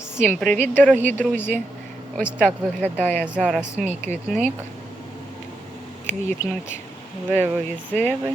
Всім привіт, дорогі друзі! Ось так виглядає зараз мій квітник. Квітнуть левові зеви.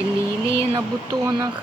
І лілії на бутонах.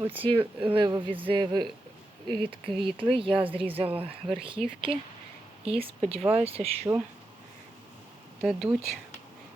Оці левові зеви відквітли, я зрізала верхівки і сподіваюся, що дадуть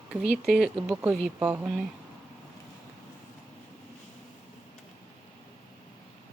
квіти бокові пагони.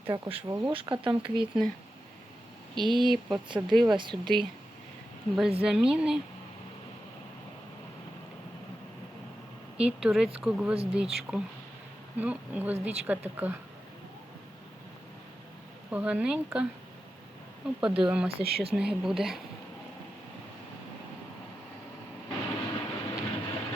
Також волошка там квітне. І посадила сюди бальзаміни і турецьку гвоздичку. Ну, гвоздичка така поганенька. Ну, подивимося, що з неї буде.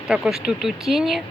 Також тут у тіні,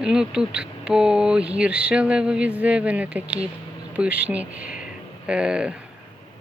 ну тут погірше левові зеви, не такі пишні е,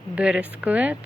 бересклет.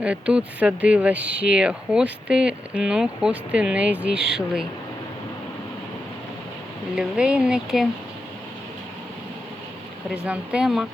Е, Тут садила ще хости, але хости не зійшли. Лілейники хризантема,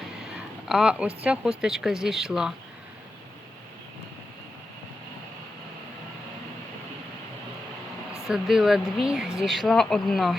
а ось ця хосточка зійшла. Садила дві, зійшла одна.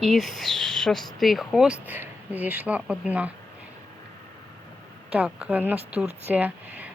Із шести хост зійшла одна. Так, настурція.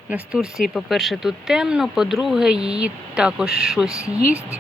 Настурції, по-перше, тут темно, по-друге, її також щось їсть.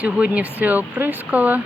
Сьогодні все оприскала.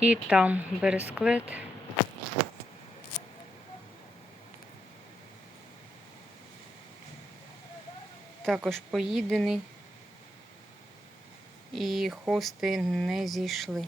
І там бересклет. Також поїдений. І хости не зійшли.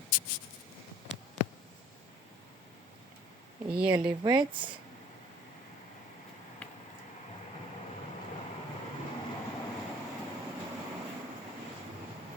Є лівець.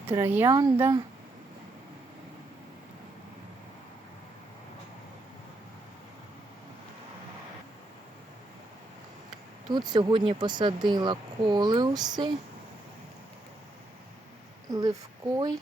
Троянда. Тут сьогодні посадила колеуси, ливкой.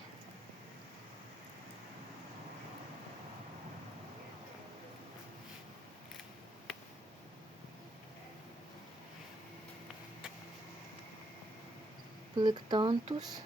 Плектантус,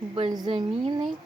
бальзаміни.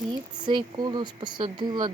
І цей колеус посадила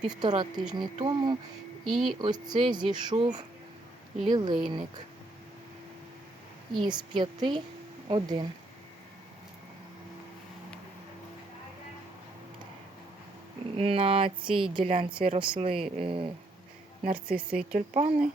півтора тижні тому, і ось це зійшов лілейник. Із п'яти один. На цій ділянці росли е, нарциси і тюльпани.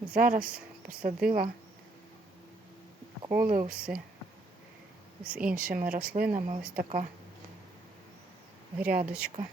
Зараз посадила колеуси з іншими рослинами. Ось така грядочка.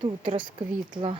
Тут розквітла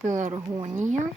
пеларгонія.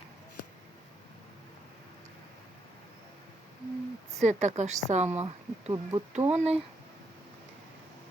Це така ж сама тут бутони.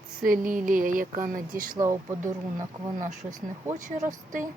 Це лілія, яка надійшла у подарунок, вона щось не хоче рости.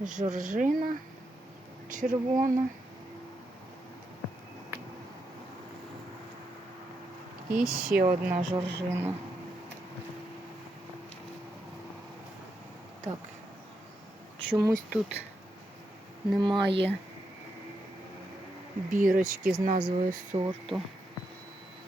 Жоржина червона. І ще одна жоржина. Чомусь тут немає бірочки з назвою сорту,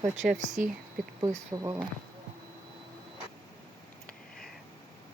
хоча всі підписувала.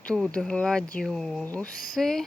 Тут гладіолуси,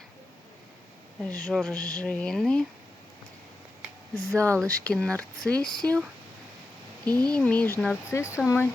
жоржини, залишки нарцисів. І між нарцисами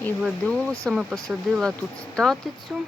і гладіолусами посадила тут статицю.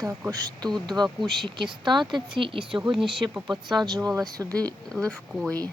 Також тут два кущики статиці і сьогодні ще поподсаджувала сюди левкої.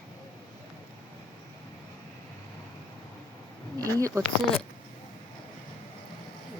І оце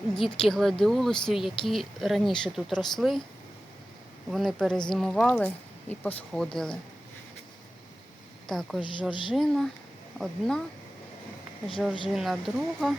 дітки гладіолусів, які раніше тут росли. Вони перезимували і посходили. Також жоржина одна, жоржина друга.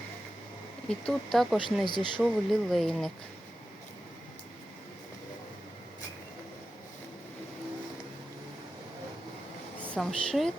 І тут також не зійшов лілейник. Самшит.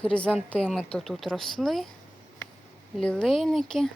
Хризантеми то тут росли, лілейники.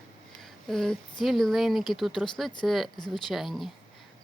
Е, Ці лілейники тут росли, це звичайні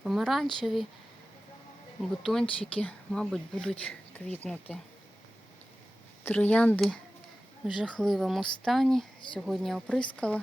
помаранчеві, бутончики, мабуть, будуть квітнути. Троянди в жахливому стані. Сьогодні оприскала.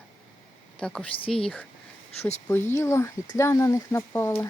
Також всі їх щось поїло, і тля на них напала.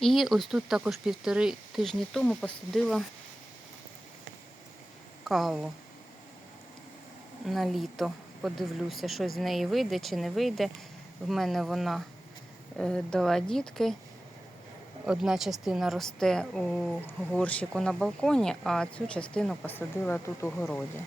І ось тут також півтори тижні тому посадила каву на літо. Подивлюся, що з неї вийде чи не вийде. В мене вона е, дала дітки. Одна частина росте у горщику на балконі, а цю частину посадила тут у городі.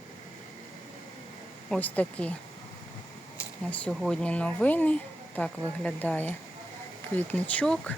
Ось такі на сьогодні новини. Так виглядає квітничок.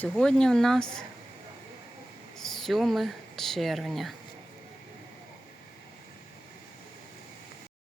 Сьогодні у нас 7 червня.